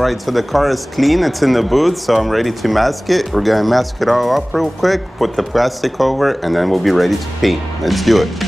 right, so the car is clean, it's in the boot, so I'm ready to mask it. We're gonna mask it all up real quick, put the plastic over, and then we'll be ready to paint. Let's do it.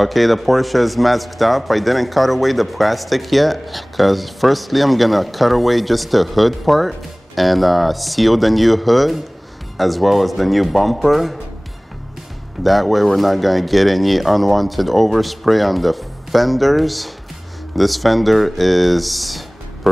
Okay, the Porsche is masked up. I didn't cut away the plastic yet because firstly I'm gonna cut away just the hood part and uh, seal the new hood as well as the new bumper. That way we're not gonna get any unwanted overspray on the fenders. This fender is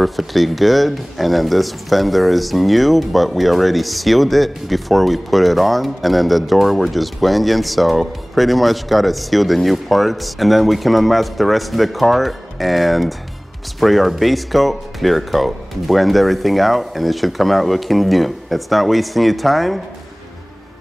perfectly good. And then this fender is new, but we already sealed it before we put it on. And then the door we're just blending, so pretty much gotta seal the new parts. And then we can unmask the rest of the car and spray our base coat, clear coat. Blend everything out and it should come out looking new. Let's not wasting your time.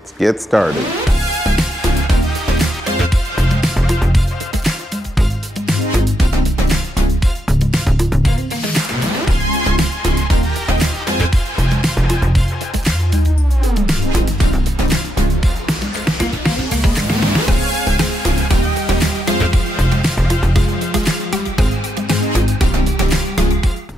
Let's get started.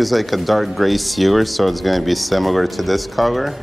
Use like a dark gray sealer so it's gonna be similar to this color.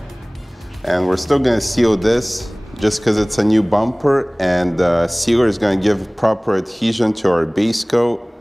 And we're still gonna seal this just because it's a new bumper and the sealer is gonna give proper adhesion to our base coat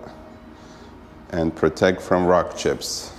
and protect from rock chips.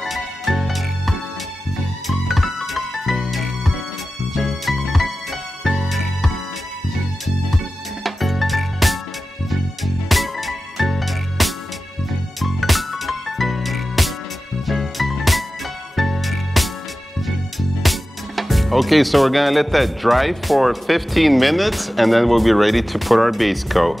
Okay, so we're gonna let that dry for 15 minutes and then we'll be ready to put our base coat.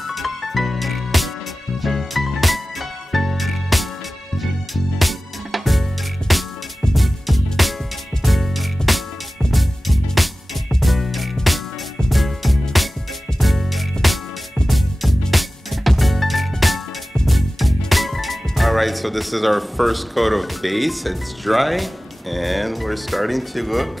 So this is our first coat of base. It's dry and we're starting to look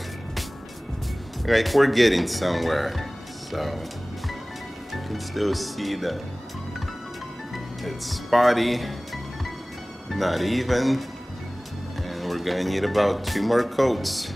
like we're getting somewhere. So you can still see that it's spotty, not even, and we're gonna need about two more coats.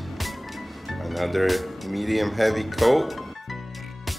Another medium heavy coat,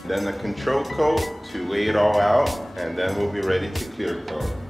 then a control coat to lay it all out, and then we'll be ready to clear coat.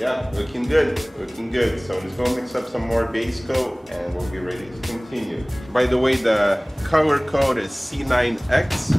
Yeah, looking good, looking good. So let's go mix up some more base coat and we'll be ready to continue. By the way, the color code is C9X.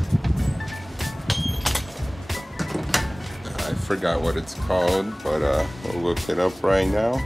I forgot what it's called, but uh, we'll look it up right now.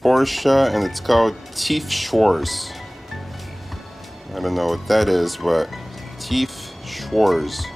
Porsche and it's called Tiefschwarz. I don't know what that is, but Tiefschwarz.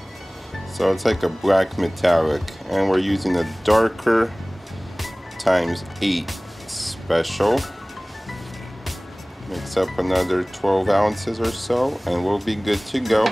So it's like a black metallic and we're using a darker times 8 special. Mix up another 12 ounces or so and we'll be good to go.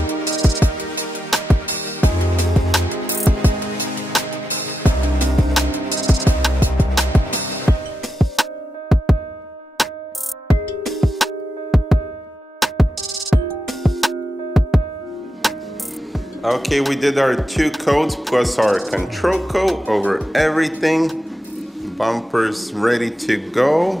Okay, we did our two coats plus our control coat over everything. Bumpers ready to go.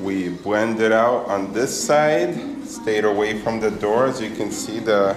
We blended out on this side, stayed away from the door. As you can see, the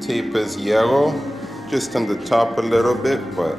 tape is yellow, just on the top a little bit, but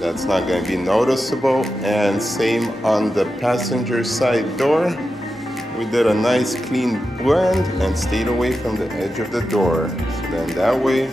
that's not gonna be noticeable. And same on the passenger side door. We did a nice clean blend and stayed away from the edge of the door. So then that way,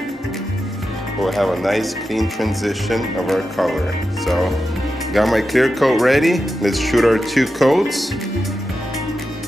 we'll have a nice clean transition of our color. So, got my clear coat ready. Let's shoot our two coats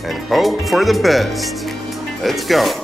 and hope for the best. Let's go.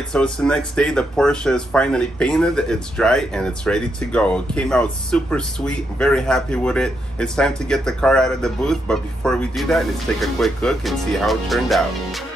Right, so it's the next day. The Porsche is finally painted, it's dry, and it's ready to go. It came out super sweet, very happy with it. It's time to get the car out of the booth, but before we do that, let's take a quick look and see how it turned out.